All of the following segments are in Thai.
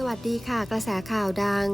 สวัสดีค่ะ กระแสข่าวดัง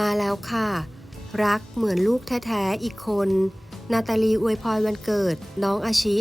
มาแล้วค่ะ รักเหมือนลูกแท้ๆ อีกคน นาตาลีอวยพรวันเกิด น้องอาชิ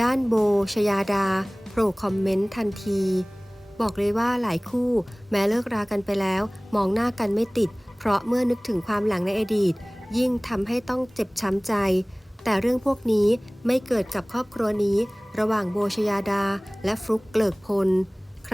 ด้านโบ ชยาดาโผล่คอมเมนต์ทันที บอกเลยว่าหลายคู่แม้เลิกรากันไปแล้ว มองหน้ากันไม่ติด เพราะเมื่อนึกถึงความหลังในอดีต ยิ่งทำให้ต้องเจ็บช้ำใจ แต่เรื่องพวกนี้ไม่เกิดกับครอบครัวนี้ ระหว่างโบชยาดา และฟลุกเกลิกพล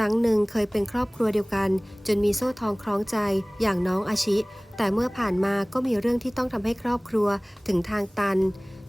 รั้งหนึ่งเคยเป็นครอบครัวเดียวกัน จนมีโซ่ทองคล้องใจอย่างน้องอาชิ แต่เมื่อผ่านมาก็มีเรื่องที่ต้องทำให้ครอบครัวถึงทางตัน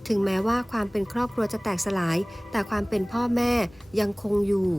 ถึงแม้ว่าความเป็นครอบครัวจะแตกสลาย แต่ความเป็นพ่อแม่ยังคงอยู่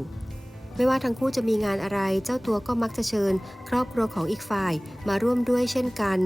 ไม่ว่าทั้งคู่จะมีงานอะไร เจ้าตัวก็มักจะเชิญ ครอบครัวของอีกฝ่ายมาร่วมด้วยเช่นกัน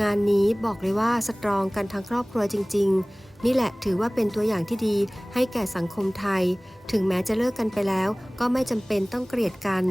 งานนี้บอกเลยว่าสตรองกันทั้งครอบครัวจริง ๆ นี่แหละถือว่าเป็นตัวอย่างที่ดีให้แก่สังคมไทย ถึงแม้จะเลิกกันไปแล้ว ก็ไม่จำเป็นต้องเกลียดกัน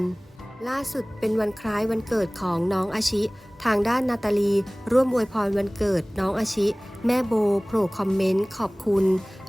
ล่าสุดเป็นวันคล้ายวันเกิดของน้องอาชิ ทางด้านนาตาลี ร่วมอวยพรวันเกิดน้องอาชิ แม่โบโผล่คอมเมนต์ขอบคุณ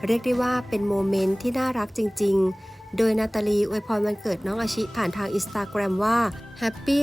เรียกได้ว่าเป็นโมเมนต์ที่น่ารักจริง ๆโดยนาตาลีอวยพรวันเกิดน้องอาชิผ่านทางอินสตาแกรมว่า Happy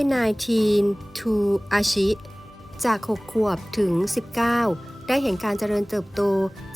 19 to อาชิ จาก 6 ขวบถึง 19 ได้เห็นการเจริญเติบโต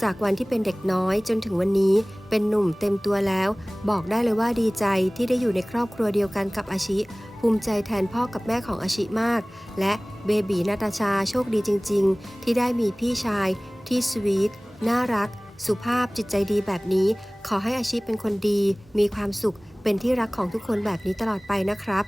จากวันที่เป็นเด็กน้อยจนถึงวันนี้ เป็นหนุ่มเต็มตัวแล้ว บอกได้เลยว่าดีใจที่ได้อยู่ในครอบครัวเดียวกันกับอาชิ ภูมิใจแทนพ่อกับแม่ของอาชิมาก และเบบีนาตาชาโชคดีจริง ๆ ที่ได้มีพี่ชาย ที่สวีทน่ารัก สุภาพจิตใจดีแบบนี้ ขอให้อาชิเป็นคนดี มีความสุข เป็นที่รักของทุกคนแบบนี้ตลอดไปนะครับ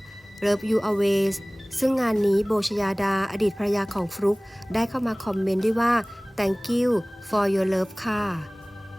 Love you always ซึ่งงานนี้โบชยาดาอดีตภรรยาของฟลุกได้เข้ามาคอมเมนต์ด้วยว่า thank you for your love ค่ะ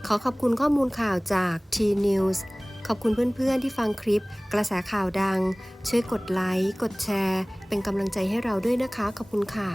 ขอขอบคุณข้อมูลข่าวจาก T News ขอบคุณเพื่อนๆ ที่ฟังคลิป กระแสข่าวดัง ช่วยกดไลค์ กดแชร์ เป็นกำลังใจให้เราด้วยนะคะ ขอบคุณค่ะ